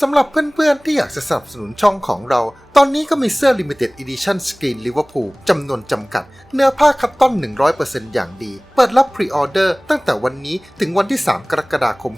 สำหรับเพื่อนๆ ที่อยากจะสนับสนุนช่องของเรา ตอนนี้ก็มีเสื้อ Limited Edition Screen Liverpool จำนวนจำกัด เนื้อผ้าคัตตอน 100%อย่างดี เปิดรับพรีออเดอร์ตั้งแต่วันนี้ถึงวันที่ 3 กรกฎาคม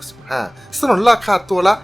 2565 สนนราคาตัวละ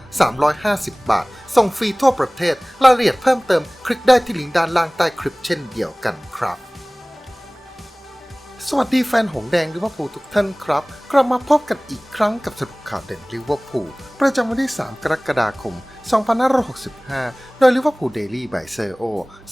350 บาท ส่งฟรีทั่วประเทศ รายละเอียดเพิ่มเติม คลิกได้ที่ลิงก์ด้านล่างใต้คลิปเช่นเดียวกันครับ สวัสดีแฟนหงแดงลิเวอร์พูลทุกท่านครับ กลับมาพบกันอีกครั้งกับสรุปข่าวเด่นลิเวอร์พูลประจำวันที่ 3 กรกฎาคม 2565 โดยลิเวอร์พูลเดลี่บายเซอร์โอ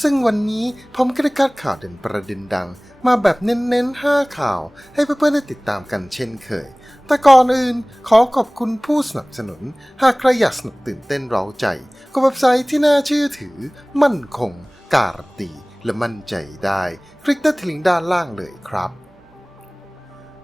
ซึ่งวันนี้ผมก็ได้คาดข่าวเด่นประเด็นดัง มาแบบเน้นๆ 5 ข่าว ให้เพื่อนๆได้ติดตามกันเช่นเคย แต่ก่อนอื่นขอขอบคุณผู้สนับสนุน หากใครอยากสนุกตื่นเต้นเร้าใจ ก็เว็บไซต์ที่น่าเชื่อถือ มั่นคง การันตี และมั่นใจได้ คลิกได้ที่ลิงก์ด้านล่างเลยครับ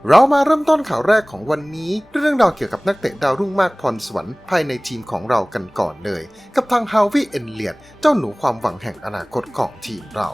เรามาเริ่มต้นข่าวแรกของวันนี้ด้วยเรื่องราวเกี่ยวกับนักเตะดาวรุ่งมากพรสวรรค์ภายในทีมของเรากันก่อนเลย กับทางฮาวิเอนเลียดเจ้าหนูความหวังแห่งอนาคตของทีมเรา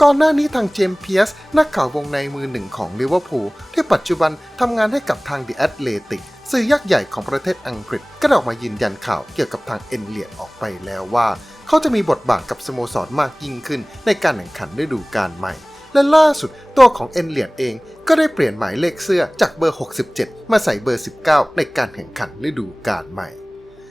ก่อนหน้านี้ทางเจมส์เพียส นักข่าววงในมือหนึ่งของลิเวอร์พูลที่ปัจจุบันทำงานให้กับทาง The Athletic สื่อยักษ์ใหญ่ของประเทศอังกฤษ ก็ออกมายืนยันข่าวเกี่ยวกับทางเอนเลียดออกไปแล้วว่า เขาจะมีบทบาทกับสโมสรมากยิ่งขึ้นในการแข่งขันฤดูกาลใหม่ และล่าสุดตัวของเอนเลียดเองก็ได้เปลี่ยนหมายเลขเสื้อจากเบอร์ 67 มาใส่เบอร์ 19 ในการแข่งขันฤดูกาลใหม่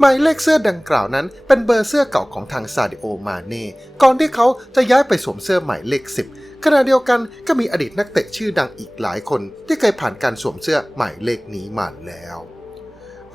หมายเลขเสื้อดังกล่าวนั้นเป็นเบอร์เสื้อเก่าของทางซาดิโอมาเน่ก่อนที่เขาจะย้ายไปสวมเสื้อหมายเลข 10 ขณะเดียวกันก็มีอดีตนักเตะชื่อดังอีกหลายคนที่เคยผ่านการสวมเสื้อหมายเลขนี้มาแล้ว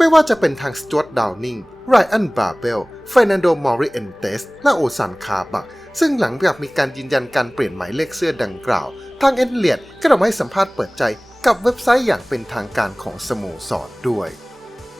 ไม่ว่าจะเป็นทางสจวตดาวนิงไรอันบาเบลเฟรนันโดมอริเอนเตส และโอซันคาบัก ซึ่งหลังจากมีการยืนยันการเปลี่ยนหมายเลขเสื้อดังกล่าว ทางเอ็นเลียดก็ได้มาให้สัมภาษณ์เปิดใจกับเว็บไซต์อย่างเป็นทางการของสโมสรด้วย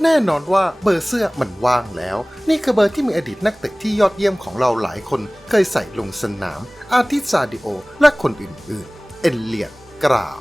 แน่นอนว่าเบอร์เสื้อมันว่างแล้ว นี่คือเบอร์ที่มีอดีตนักเตะที่ยอดเยี่ยมของเราหลายคนเคยใส่ลงสนาม อาทิตซาดิโอ และคนอื่นๆ เอ็นเลียดกล่าว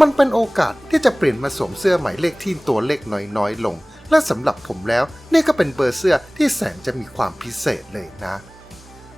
มันเป็นโอกาสที่จะเปลี่ยนมาสวมเสื้อหมายเลขที่ตัวเลขน้อยๆ ลง และสำหรับผมแล้ว นี่ก็เป็นเบอร์เสื้อที่แสนจะมีความพิเศษเลยนะ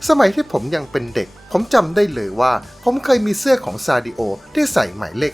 สมัยที่ผมยังเป็นเด็ก ผมจำได้เลยว่า ผมเคยมีเสื้อของซาดิโอที่ใส่หมายเลข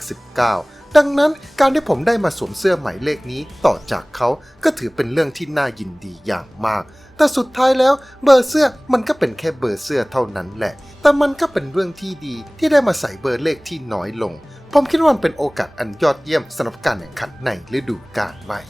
19 ดังนั้นการที่ผมได้มาสวมเสื้อหมายเลขนี้ต่อจากเขาก็ถือเป็นเรื่องที่น่ายินดีอย่างมาก แต่สุดท้ายแล้วเบอร์เสื้อมันก็เป็นแค่เบอร์เสื้อเท่านั้นแหละ แต่มันก็เป็นเรื่องที่ดีที่ได้มาใส่เบอร์เลขที่น้อยลง ผมคิดว่ามันเป็นโอกาสอันยอดเยี่ยมสำหรับการแข่งขันในฤดูกาลใหม่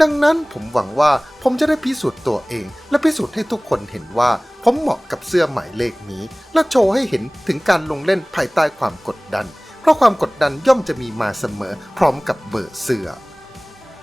ดังนั้นผมหวังว่าผมจะได้พิสูจน์ตัวเอง และพิสูจน์ให้ทุกคนเห็นว่าผมเหมาะกับเสื้อหมายเลขนี้ และโชว์ให้เห็นถึงการลงเล่นภายใต้ความกดดัน เพราะความกดดันย่อมจะมีมาเสมอพร้อมกับเบอร์เสื้อ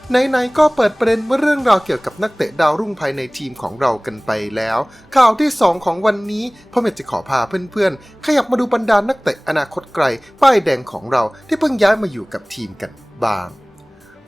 ไหนๆก็เปิดประเด็นเรื่องราวเกี่ยวกับนักเตะดาวรุ่งภายในทีมของเรากันไปแล้ว ข่าวที่ 2 ของวันนี้ผมอยากจะขอพาเพื่อนๆ ขยับมาดูบรรดานักเตะอนาคตไกล ป้ายแดงของเราที่เพิ่งย้ายมาอยู่กับทีมกันบ้าง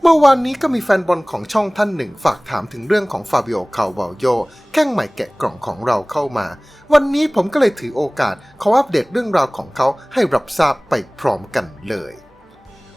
เมื่อวานนี้ก็มีแฟนบอลของช่องท่านหนึ่งฝากถามถึงเรื่องของฟาบิโอคาวาโยแข้งใหม่แกะกล่องของเราเข้ามา วันนี้ผมก็เลยถือโอกาสขออัปเดตเรื่องราวของเขาให้รับทราบไปพร้อมกันเลย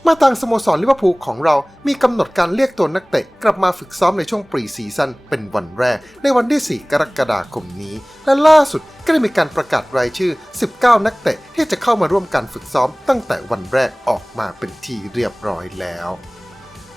มาทางสโมสรลิเวอร์พูลของเรามีกำหนดการเรียกตัวนักเตะกลับมาฝึกซ้อมในช่วงปรีซีซั่นเป็นวันแรก ในวันที่ 4 กรกฎาคมนี้ และล่าสุดก็ได้มีการประกาศรายชื่อ 19 นักเตะที่จะเข้ามาร่วมการฝึกซ้อมตั้งแต่วันแรกออกมาเป็นที่เรียบร้อยแล้ว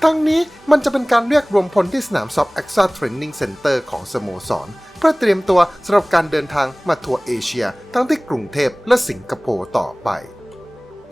ทั้งนี้มันจะเป็นการเรียกรวมพลที่สนามซอฟต์ a อ a Training Center ของสโมสร เพื่อเตรียมตัวสำหรับการเดินทางมาทัวร์เอเชีย ทั้งที่กรุงเทพและสิงคโปร์ต่อไป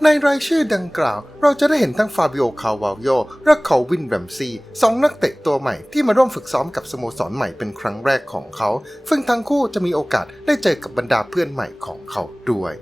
ในรายชื่อดังกล่าว เราจะได้เห็นทั้งฟาบิโอ คาวาโยและคาวินแรมซีสองนักเตะตัวใหม่ที่มาร่วมฝึกซ้อมกับสโมสรใหม่เป็นครั้งแรกของเขา ซึ่งทั้งคู่จะมีโอกาสได้เจอกับบรรดาเพื่อนใหม่ของเขาด้วย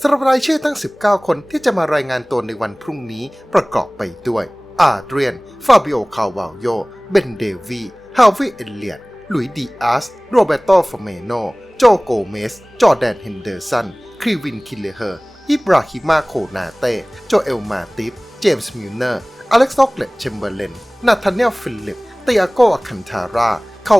สำหรับรายชื่อทั้ง 19 คนที่จะมารายงานตัวในวันพรุ่งนี้ประกอบไปด้วย อาเดรียน ฟาบิโอ คาวาโย เบนเดวีฮาวิเอเลียตหลุยดีอาส โรเบโตฟเมโน โจโกเมส จอแดน เฮนเดอร์สัน ครีวิน คิลเลเฮอร์ อิบราฮิมาโคนาเต้โจเอลมาติฟเจมส์มิลเนอร์ อเล็กซ์ออกเลตเชมเบอร์เลนนาธานเนลฟิลลิปเตียโกอคันทาราคา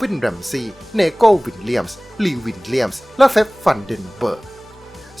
วินแรมซีเนโกวิลเลียมส์ลีวินเลียมส์และเฟฟฟันเดนเบิร์ก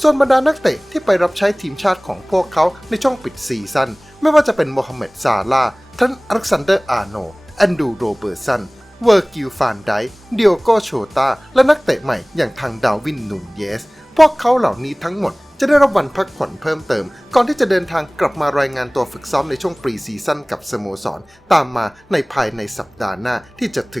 ส่วนบรรดานักเตะที่ไปรับใช้ทีมชาติของพวกเขาในช่วงปิดซีซั่นไม่ว่าจะเป็นโมฮัมเหม็ดซาลาทันอเล็กซานเดอร์อาร์โนแอนดูโรเบอร์สันเวอร์กิลฟานไดเดียโกโชตาและนักเตะใหม่อย่างทางดาวินนูนเยส พวกเขาเหล่านี้ทั้งหมด จะได้รับวันพักผ่อนเพิ่มเติม ก่อนที่จะเดินทางกลับมารายงานตัวฝึกซ้อมในช่วงปรีซีซั่นกับสโมสร ตามมาในภายในสัปดาห์หน้าที่จะถึ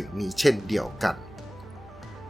งนี้เช่นเดียวกัน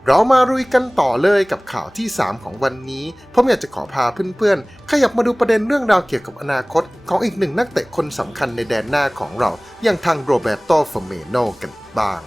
เรามารุยกันต่อเลยกับข่าวที่ 3 ของวันนี้ ผมอยากจะขอพาเพื่อนๆ ขยับมาดูประเด็นเรื่องราวเกี่ยวกับอนาคต ของอีกหนึ่งนักเตะคนสำคัญในแดนหน้าของเรา อย่างทางโรเบรโตเฟเมโนกันบ้าง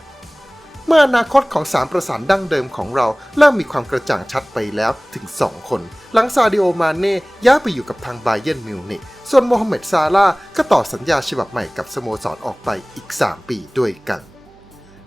มื่ออนาคตของสามประสานดั้งเดิมของเรา เริ่มมีความกระจ่างชัดไปแล้วถึง 2 คน หลังซาดิโอมาเน่ย้ายไปอยู่กับทางไบเยนมิวนิกส่วนโมฮัมเหม็ดซาลาก็ต่อสัญญาฉบับใหม่กับสโมสรออกไปอีก 3 ปีด้วยกัน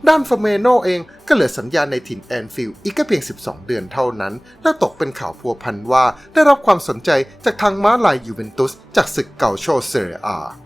ด้านฟเมโนเองก็เหลือสัญญาในถิ่นแอนฟิลด์อีกแค่เพียง 12 เดือนเท่านั้น และตกเป็นข่าวพัวพันว่าได้รับความสนใจจากทางม้าลายยูเวนตุสจากศึกเก่าโชเซเรียอา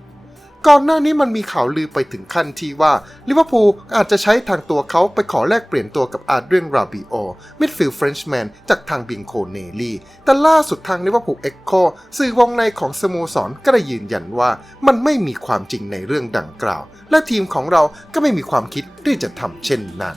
ก่อนหน้านี้มันมีข่าวลือไปถึงขั้นที่ว่าลิเวอร์พูลอาจจะใช้ทางตัวเขาไปขอแลกเปลี่ยนตัวกับอาร์เดรียนราบิโอมิดฟิลด์เฟรนช์แมนจากทางบิงโคเนลีแต่ล่าสุดทางลิเวอร์พูลเอ็กโคสื่อวงในของสโมสรก็ได้ยืนยันว่ามันไม่มีความจริงในเรื่องดังกล่าว และทีมของเราก็ไม่มีความคิดที่จะทำเช่นนั้น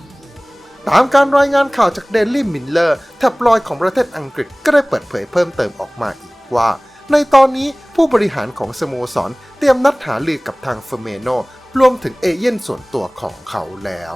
ตามการรายงานข่าวจากเดลี่มิลเลอร์แทบลอยของประเทศอังกฤษก็ได้เปิดเผยเพิ่มเติมออกมาอีกว่า ในตอนนี้ผู้บริหารของสโมสรเตรียมนัดหาลือกับทางเฟอร์เมโนรวมถึงเอเย่นส่วนตัวของเขาแล้ว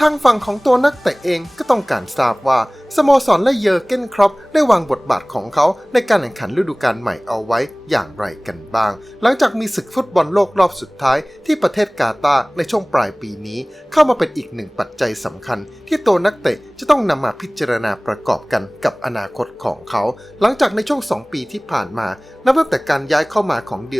ทางฝั่งของตัวนักเตะเองก็ต้องการทราบว่าสโมสรและเยอร์เกนครอปได้วางบทบาทของเขาในการแข่งขันฤดูกาลใหม่เอาไว้อย่างไรกันบ้าง หลังจากมีศึกฟุตบอลโลกรอบสุดท้ายที่ประเทศกาตาร์ในช่วงปลายปีนี้ เข้ามาเป็นอีกหนึ่งปัจจัยสำคัญ ที่ตัวนักเตะจะต้องนำมาพิจารณาประกอบกันกับอนาคตของเขา หลังจากในช่วง 2 ปีที่ผ่านมา นับตั้งแต่การย้ายเข้ามาของเดี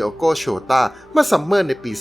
ยโกโชตาเมื่อซัมเมอร์ในปี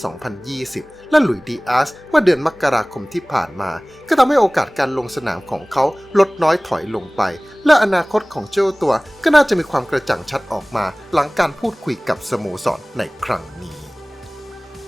2020 และหลุยดีอาสเมื่อเดือนมกราคมที่ผ่านมา ก็ทำให้โอกาสการลงสนามของเขาลดน้อยถอยลงไป และอนาคตของเจ้าตัวก็น่าจะมีความกระจ่างชัดออกมา หลังการพูดคุยกับสโมสรในครั้งนี้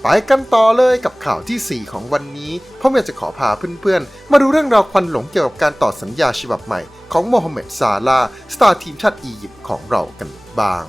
ไปกันต่อเลยกับข่าวที่ 4 ของวันนี้ผมอยากจะขอพาเพื่อนๆ มาดูเรื่องราวควันหลงเกี่ยวกับการต่อสัญญาฉบับใหม่ของโมฮัมเหม็ดซาลาสตาร์ทีมชาติอียิปต์ของเรากันบ้าง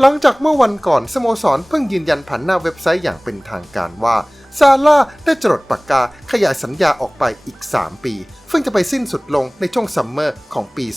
หลังจากเมื่อวันก่อนสโมสรเพิ่งยืนยันผ่านหน้าเว็บไซต์อย่างเป็นทางการว่า ซาร่าได้จรดปากกาขยายสัญญาออกไปอีก 3 ปี ซึ่งจะไปสิ้นสุดลงในช่วงซัมเมอร์ของปี 2025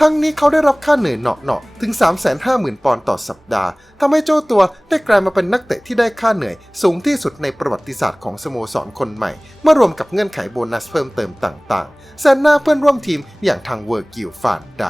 ทั้งนี้เขาได้รับค่าเหนื่อยเหนาะๆถึง 350,000 ปอนด์ต่อสัปดาห์ทำให้เจ้าตัวได้กลายมาเป็นนักเตะที่ได้ค่าเหนื่อย สูงที่สุดในประวัติศาสตร์ของสโมสรคนใหม่ เมื่อรวมกับเงื่อนไขโบนัสเพิ่มเติมต่างๆแซนหน้าเพื่อนร่วมทีมอย่างทางเวอร์กิลฟานได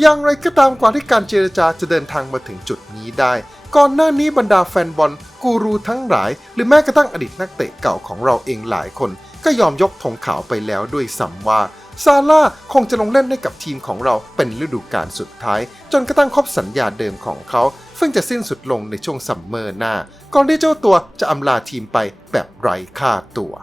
อย่างไรก็ตามกว่าที่การเจรจาจะเดินทางมาถึงจุดนี้ได้ ก่อนหน้านี้บรรดาแฟนบอลกูรูทั้งหลาย หรือแม้กระทั่งอดีตนักเตะเก่าของเราเองหลายคน ก็ยอมยกธงขาวไปแล้วด้วยซ้ำว่าซาร่าคงจะลงเล่นให้กับทีมของเราเป็นฤดูกาลสุดท้าย จนกระทั่งครบสัญญาเดิมของเขาซึ่งจะสิ้นสุดลงในช่วงซัมเมอร์หน้า ก่อนที่เจ้าตัวจะอำลาทีมไปแบบไร้ค่าตัว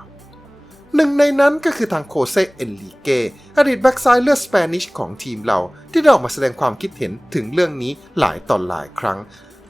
หนึ่งในนั้นก็คือทางโคเซเอนลิเกอดีตแบ็กซ้ายเลือดสเปนิชของทีมเรา ที่ได้ออกมาแสดงความคิดเห็นถึงเรื่องนี้หลายต่อหลายครั้ง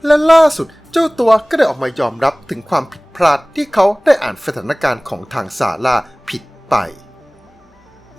และล่าสุดเจ้าตัวก็ได้ออกมายอมรับถึงความผิดพลาดที่เขาได้อ่านสถานการณ์ของทางซาร่าผิดไป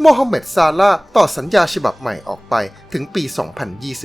โมฮัมเหม็ดซาร่าต่อสัญญาฉบับใหม่ออกไปถึงปี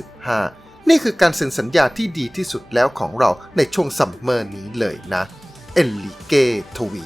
2025 นี่คือการเซ็นสัญญาที่ดีที่สุดแล้วของเราในช่วงซัมเมอร์นี้เลยนะ เอลลิเกทวี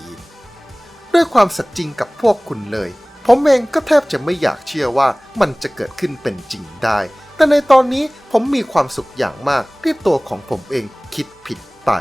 ด้วยความสัตย์จริงกับพวกคุณเลย ผมเองก็แทบจะไม่อยากเชื่อว่ามันจะเกิดขึ้นเป็นจริงได้ แต่ในตอนนี้ผมมีความสุขอย่างมากที่ตัวของผมเองคิดผิดไป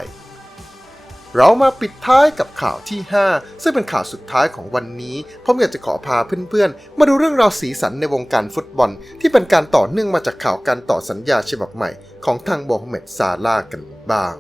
เรามาปิดท้ายกับข่าวที่ 5 ซึ่งเป็นข่าวสุดท้ายของวันนี้ ผมอยากจะขอพาเพื่อนๆ มาดูเรื่องราวสีสันในวงการฟุตบอล ที่เป็นการต่อเนื่องมาจากข่าวการต่อสัญญาฉบับใหม่ของทางโมฮัมเหม็ดซาลากันบ้าง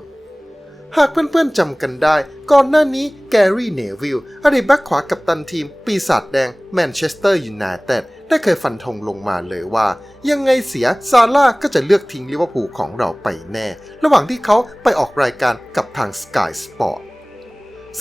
หากเพื่อนๆจำกันได้ ก่อนหน้านี้แกรี่เนวิลอดีตแบ็คขวากับตันทีม ปีศาจแดงแมนเชสเตอร์ยูไนเต็ด ได้เคยฟันธงลงมาเลยว่า ยังไงเสียซาร่าก็จะเลือกทิ้งลิเวอร์พูลของเราไปแน่ ระหว่างที่เขาไปออกรายการกับทาง Sky Sport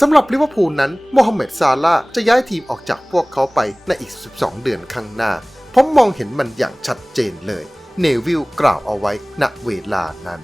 สำหรับลิเวอร์พูลนั้นโมฮัมเหม็ดซาร่าจะย้ายทีมออกจากพวกเขาไปในอีก 12 เดือนข้างหน้า ผมมองเห็นมันอย่างชัดเจนเลย เนวิลกล่าวเอาไว้ณเวลานั้น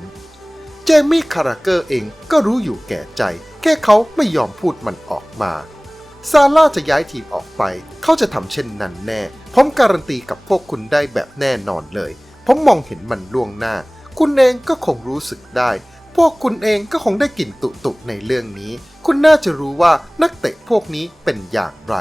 เจมี่คาราเกอร์เองก็รู้อยู่แก่ใจ แค่เขาไม่ยอมพูดมันออกมา ซาร่าจะย้ายทีมออกไป เขาจะทำเช่นนั้นแน่ ผมการันตีกับพวกคุณได้แบบแน่นอนเลย ผมมองเห็นมันล่วงหน้า คุณเองก็คงรู้สึกได้ พวกคุณเองก็คงได้กลิ่นตุตุในเรื่องนี้ คุณน่าจะรู้ว่านักเตะพวกนี้เป็นอย่างไร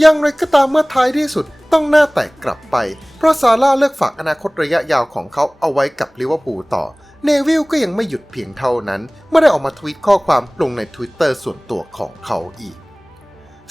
อย่างไรก็ตามเมื่อท้ายที่สุดต้องหน้าแตกกลับไป เพราะซาร่าเลือกฝากอนาคตระยะยาวของเขาเอาไว้กับลิเวอร์พูลต่อ เนวิลก็ยังไม่หยุดเพียงเท่านั้น เมื่อได้ออกมาทวีตข้อความลงใน Twitter ส่วนตัวของเขาอีก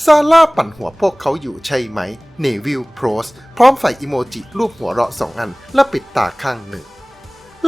ซาร่าปั่นหัวพวกเขาอยู่ใช่ไหม เนวิลโพสพร้อมใส่อิโมจิรูปหัวเราะสองอัน และปิดตาข้างหนึ่ง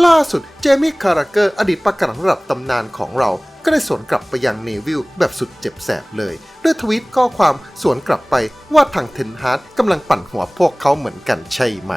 ล่าสุดเจมี่คาราเกอร์อดีตประกันระดับตำนานของเรา ก็ได้สวนกลับไปยังเนวิลแบบสุดเจ็บแสบเลย ด้วยทวีตข้อความสวนกลับไปว่าทางเทนฮาร์ดกำลังปั่นหัวพวกเขาเหมือนกันใช่ไหม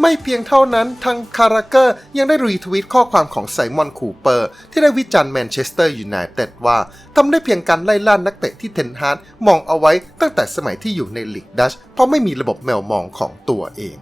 ไม่เพียงเท่านั้นทางคาราเกอร์ยังได้รีทวีตข้อความของไซมอนคูเปอร์ ที่ได้วิจารณ์แมนเชสเตอร์ยูไนเต็ดว่าทำได้เพียงการไล่ล่านักเตะที่เทนฮาร์ดมองเอาไว้ตั้งแต่สมัยที่อยู่ในลีกดัชเพราะไม่มีระบบแมวมองของตัวเอง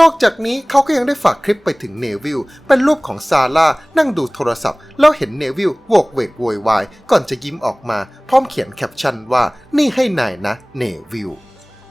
นอกจากนี้เขาก็ยังได้ฝากคลิปไปถึงเนวิลเป็นรูปของซาร่านั่งดูโทรศัพท์ แล้วเห็นเนวิลโวกเวกโวยวายก่อนจะยิ้มออกมา พร้อมเขียนแคปชั่นว่านี่ให้นายนะเนวิล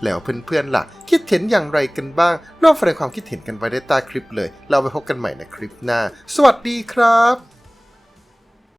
แล้วเพื่อนๆล่ะ คิดเห็นอย่างไรกันบ้าง ร่วมแสดงความคิดเห็นกันไว้ได้ใต้คลิปเลย เราไปพบกันใหม่ในคลิปหน้า สวัสดีครับ